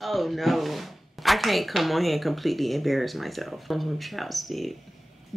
Oh no. I can't come on here and completely embarrass myself on some chapstick.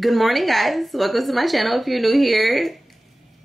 Good morning guys. Welcome to my channel if you're new here.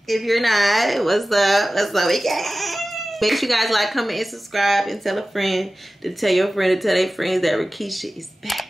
If you're not, what's up? What's up? Yeah. Make sure you guys like, comment, and subscribe and tell a friend to tell your friend to tell their friends that Rakisha is back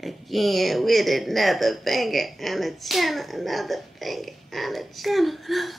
again with another finger on the channel, another finger on the channel, another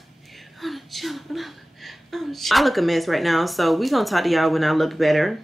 on the channel, another on the channel. I look a mess right now, so we're gonna talk to y'all when I look better.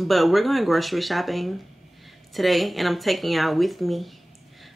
But we're going grocery shopping today, and I'm taking y'all with me.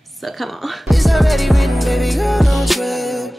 So come on. It's already written, baby girl, don't trip.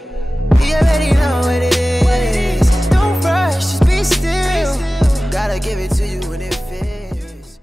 You already know what it is. Don't rush, just be still. Gotta give it to you when it fits.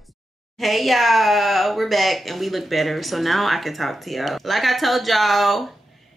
Hey y'all, we're back and we look better. So now I can talk to y'all. Like I told y'all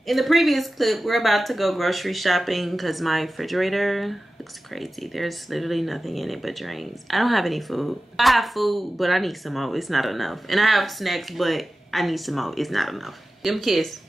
in the previous clip, we're about to go grocery shopping because my refrigerator looks crazy. There's literally nothing in it but drinks. I don't have any food. I have food, but I need some more. It's not enough. And I have snacks, but I need some more. It's not enough. Give him kiss.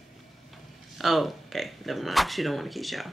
Oh, okay. Never mind. She don't want to kiss y'all.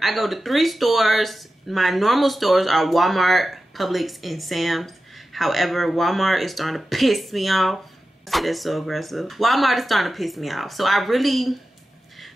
I go to three stores. My normal stores are Walmart, Publix, and Sam's. However, Walmart is starting to piss me off. Say that's so aggressive. Walmart is starting to piss me off. So I really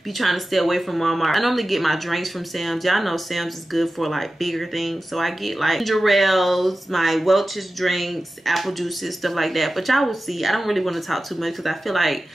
be trying to stay away from Walmart. I normally get my drinks from Sam's. Y'all know Sam's is good for like bigger things. So I get like Jarrell's, my Welch's drinks, apple juices, stuff like that. But y'all will see. I don't really want to talk too much because I feel like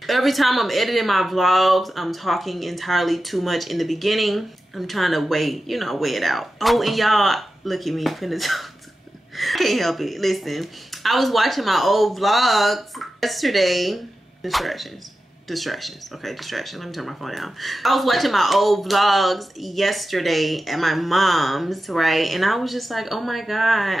every time I'm editing my vlogs, I'm talking entirely too much in the beginning. I'm trying to wait, you know, weigh it out. Oh, and y'all, look at me. I can't help it. Listen, I was watching my old vlogs yesterday. Distractions distractions. Okay distraction. Let me turn my phone down. I was watching my old vlogs yesterday at my mom's right? And i was just like oh my god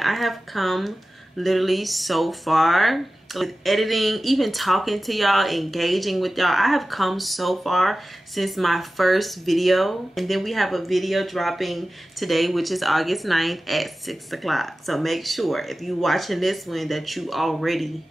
i have come literally so far with editing even talking to y'all engaging with y'all. I have come so far since my first video. And then we have a video dropping today which is august 9th at six o'clock. So make sure if you're watching this one that you already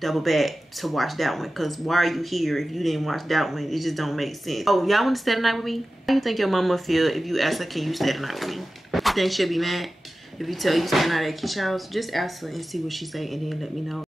double back to watch that one because why are you here if you didn't watch that one? It just don't make sense. Oh y'all want to stay the night with me? How do you think your mama feel if you ask her can you stay the night with me? You think she'll be mad if you tell you stay the night at Keisha's house? Just ask her and see what she say and then let me know.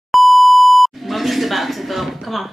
Mommy's about to go. Come on.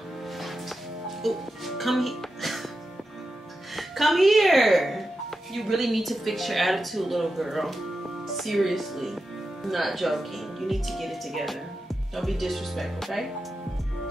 Oh come here come here. You really need to fix your attitude little girl. Seriously. I'm not joking. You need to get it together don't be disrespectful, okay?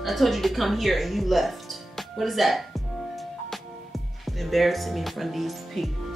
I told you to come here and you left. What is that? Embarrassing me in front of these people.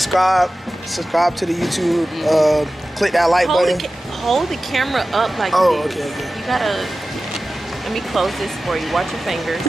Subscribe, subscribe to the YouTube. Uh, click that like hold button. The hold the camera up like oh, this. okay, okay. You gotta. Let me close this for you. Watch your fingers.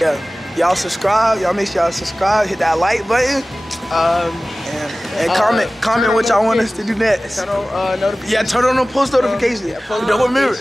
Yeah, y'all subscribe. Y'all make sure y'all subscribe. Hit that like button. Um, and, and uh, comment comment what y'all want us to do next. Turn on uh, notifications. Yeah, turn on the post notifications. Yeah, post Don't remember,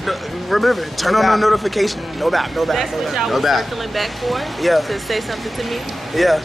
remember, turn no on the notification. No doubt, no doubt, That's no what y'all no was circling back for? Yeah. To say something to me? Yeah.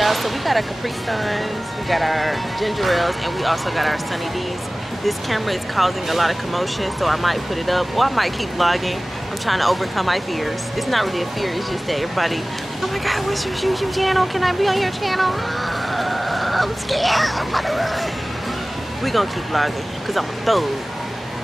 Y'all. So we got our capri suns we got our ginger ales and we also got our sunny d's this camera is causing a lot of commotion so I might put it up or I might keep vlogging. I'm trying to overcome my fears. It's not really a fear it's just that everybody oh my god what's your YouTube channel? Can I be on your channel? Uh, I'm scared I'm run. We gonna keep vlogging because I'm a thug.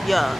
Yeah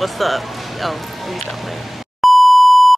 what's up? Oh let me stop playing.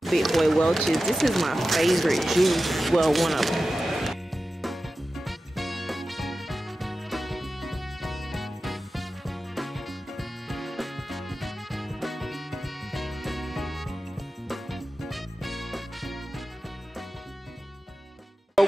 Big Boy Welch's this is my favorite juice. Well one of them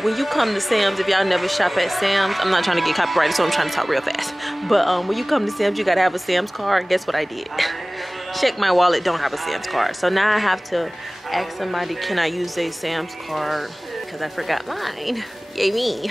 when you come to Sam's, if y'all never shop at Sam's, I'm not trying to get copyrighted, so I'm trying to talk real fast. But um, when you come to Sam's, you gotta have a Sam's card. Guess what I did? Check my wallet, don't have a Sam's card. So now I have to ask somebody, can I use a Sam's card? Because I forgot mine. Yay me.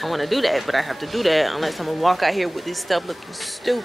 I wanna do that, but I have to do that unless I'm gonna walk out here with this stuff looking stupid.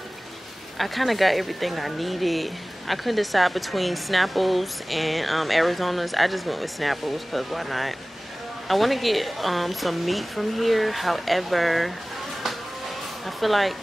I kind of got everything I needed. I couldn't decide between Snapples and um, Arizona's. I just went with Snapples because why not? I want to get um, some meat from here. However, I feel like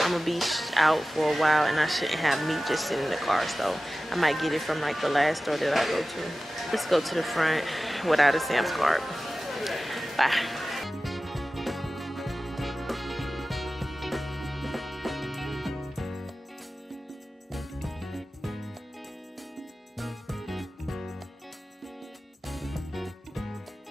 I'm to be out for a while and I shouldn't have meat just sitting in the car. So I might get it from like the last store that I go to. Let's go to the front without a Sam's card. Bye.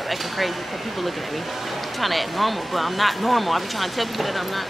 Stop acting crazy because people looking at me. I'm trying to act normal, but I'm not normal. I be trying to tell people that I'm not.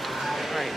Right.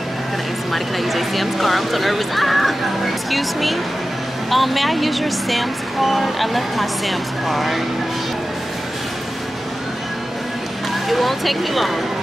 Can I ask somebody, can I use a Sam's card? I'm so nervous. Ah! Excuse me? Um, may I use your Sam's card? I left my Sam's card. It won't take me long.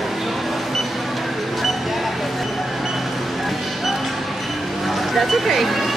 That's okay.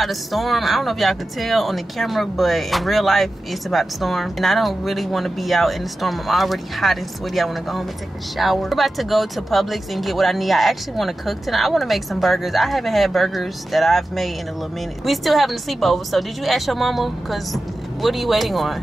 About a storm. I don't know if y'all could tell on the camera but in real life it's about to storm. And i don't really want to be out in the storm. I'm already hot and sweaty. I want to go home and take a shower. We're about to go to publix and get what i need. I actually want to cook tonight. I want to make some burgers. I haven't had burgers that i've made in a little minute. We still having a sleepover so did you ask your mama? Because what are you waiting on?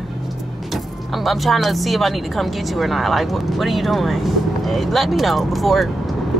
I'm, I'm, trying to see if i need to come get you or not. Like what, what are you doing? Eh, let me know before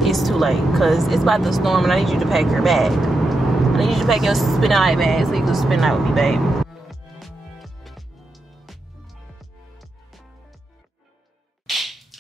it's too late because it's about to storm and i need you to pack your bag I need you to pack your spin night bag so you can spend night with me, babe.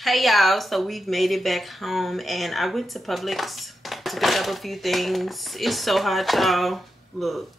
Hey y'all, so we've made it back home and I went to Publix to pick up a few things. It's so hot, y'all. Look.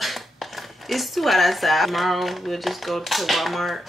it's too hot outside. Tomorrow we'll just go to Walmart.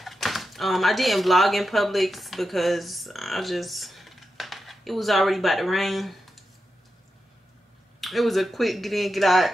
Um, I didn't vlog in Publix because I just, it was already about to rain it was a quick get in, get out.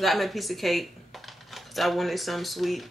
Got my piece of cake because I wanted something sweet.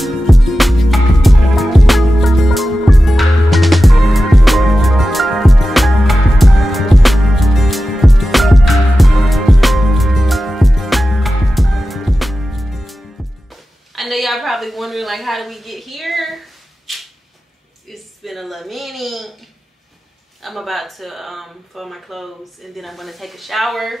Clothes and then I'm gonna take a shower.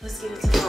Let's get into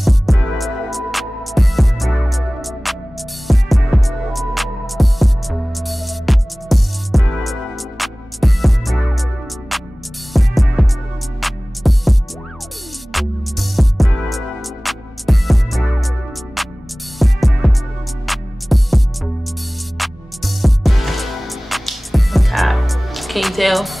tired.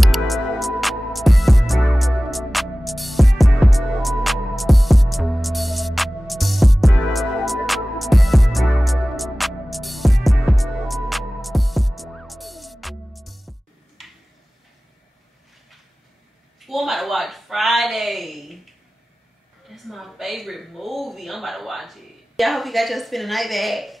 My favorite movie. I'm about to watch it. Yeah, I hope you got your spending night back.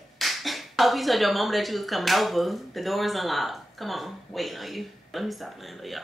I hope you told your mama that you was coming over. The door's unlocked. Come on, waiting on you. Let me stop playing though, y'all.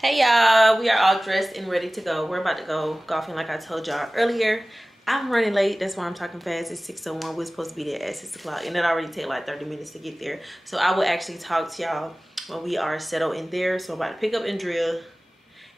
Hey y'all, we are all dressed and ready to go. We're about to go golfing like I told y'all earlier. I'm running late, that's why I'm talking fast. It's 6.01, we're supposed to be there at 6 o'clock and it already take like 30 minutes to get there. So I will actually talk to y'all when we are settled in there. So I'm about to pick up and drill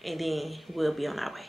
and then we'll be on our way.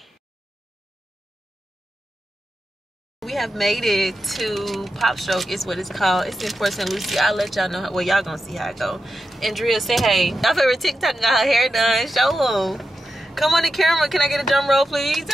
We have made it to PopStroke is what it's called. It's in Port St. Lucie. I'll let y'all know. How, well, y'all gonna see how it go. Andrea, say hey. Y'all favorite TikTok got her hair done. Show them. Come on the camera. Can I get a drum roll, please?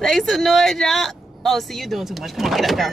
Make some noise, y'all. Oh, see, you doing too much. Come on, get up, down.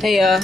Hey, uh,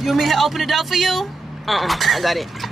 you want me to open the door for you? Uh-uh, I got it.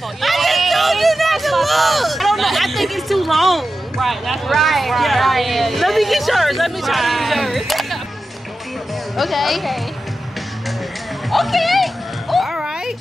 My, that, that's my I just told you not to look. I don't know. I think it's too long. Right. That's what Right, right. right. Yeah, yeah, Let me get yours. Let me try to get yours. Okay. Okay. Okay. All right.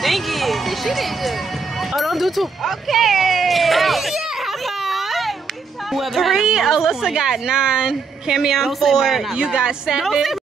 Thank you. She did good. Oh, don't do too. Okay. Oh, Whoever Three. Alyssa points. got nine. Camion Don't four. You loud. got seven.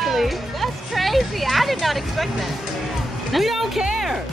Exactly. That's crazy. I did not expect that. We don't care.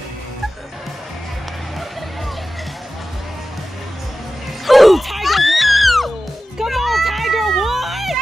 Ooh, Tiger Woods. Come on, Tiger Woods.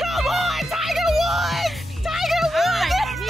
Come on, Tiger Woods. Tiger Woods.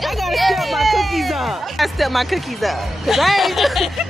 I gotta step my cookies up. I step my cookies up. Cause I ain't,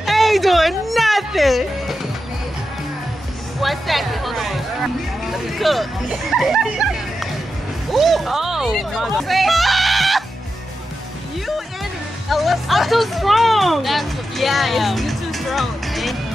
I ain't doing nothing. One second, hold on. Cook. Ooh. Oh my god. Ah! You and Alyssa. I'm too strong. That's what, yeah, it's, you too strong.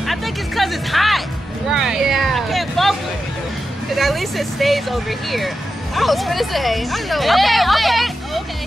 I think it's cause it's hot. right. Yeah. I Can't focus. Because at least it stays over here. I was gonna say. I know. Okay, okay. Okay.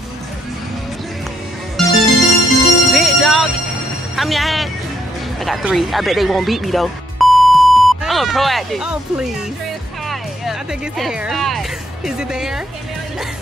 Big dog. How many I had? I got three. I bet they won't beat me though. I'm a proactive. Oh, please. It's high. I think it's the hair. Is it the hair?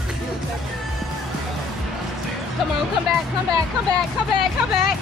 Come on, come back, come back, come back, come back, come back.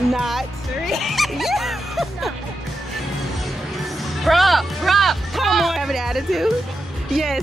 Not. Bruh, bruh. Come on, have an attitude. Yes,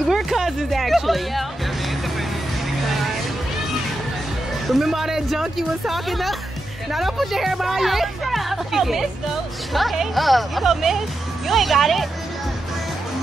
we're cousins actually. Yeah. Remember all that junk you was talking about? Now don't put your hair behind your head. You go miss though. Okay. You go miss. You ain't got it.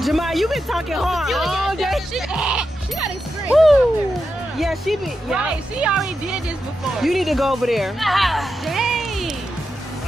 Jamal, you been talking hard all day. She, she got experience. Yeah, she be. Yeah. Right, she already did this before. You need to go over there. Ah, dang.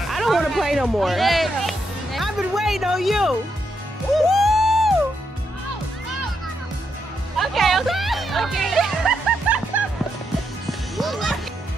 I don't want to play no more. I've been waiting on you. Woo! Okay, okay, okay.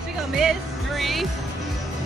she gonna miss three.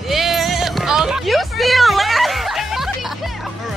Yeah. Oh, you still laughing?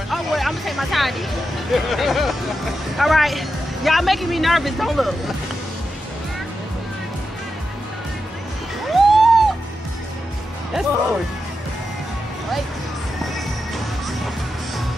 oh wait, I'm gonna take my time. All right, y'all making me nervous. Don't look. That's forward.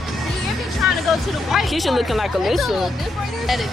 See, if you're trying to go to the white Keisha part, looking like it's a Alyssa. little different. Edit.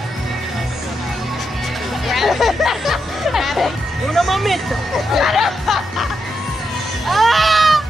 Grab it. Uno momento. Ah!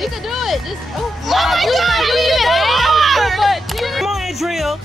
You can do it. Just, oh, my you, God, you, you even asked, but Come on, Drill.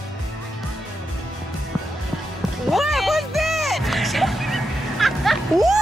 What? What's that? Woo!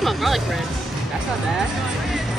That's my garlic bread. That's not bad.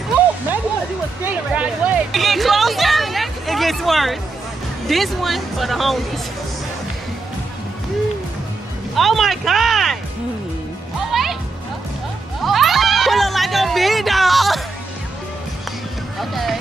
Oh, Maybe because you was skating right Right away. It gets closer, it gets worse. This one for the homies. Oh my God! Mm-hmm. Oh, wait. Oh, oh, oh. Ah! You look like a big dog. Okay.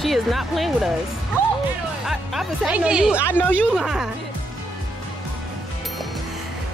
She is not playing with us. Oh. I, I, was, I know you. I know you lying.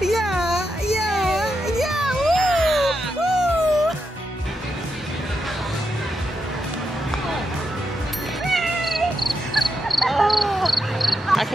Yeah, yeah,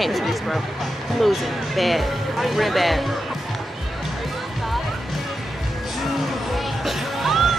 can't do this, bro. I'm losing. Bad. Real bad.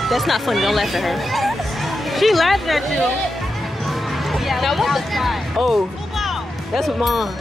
That's not funny. Don't laugh at her. She laughed at you. Now, what's the? Oh, that's what mom.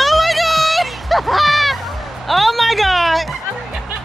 Oh my god! oh my god!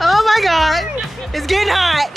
Oh my god! It's getting hot.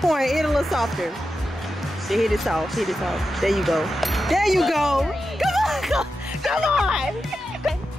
Point, it a little softer. They hit it soft, hit it soft. There you go. There you go. Come on, come, come on.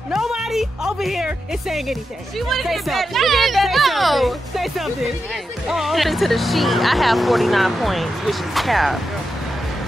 Nobody over here is saying anything. She would've Say did something. She did. No. Say something. Say something. Oh, into the sheet. I have 49 points, which is cap.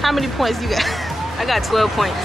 How many points you got? I got 12 points.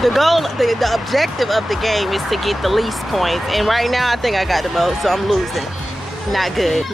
the goal, the, the objective of the game is to get the least points. And right now, I think I got the most, so I'm losing. Not good.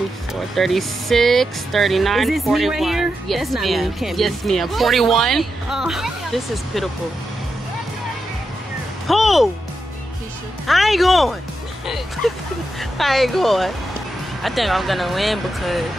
36, 39, Is this me 41. right here? Yes, ma'am. Yes, ma'am. 41. Oh. This is pitiful. Who? I ain't going. I ain't going. I think I'm gonna win because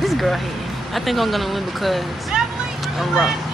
this girl hating. I think I'm gonna win because I'm rough.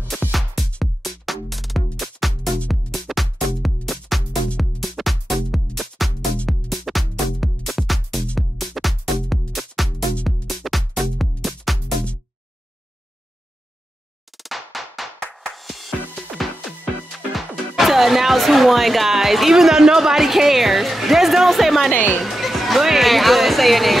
My name. Go ahead. I will say your name.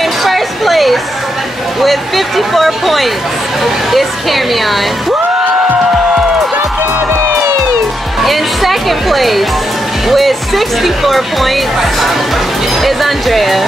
In first place with 54 points is Camion. In second place with 64 points is Andrea.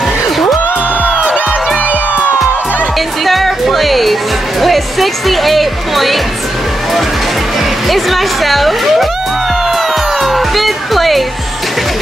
In third place with 68 points is myself.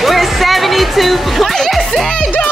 Place 72 points. Why you saying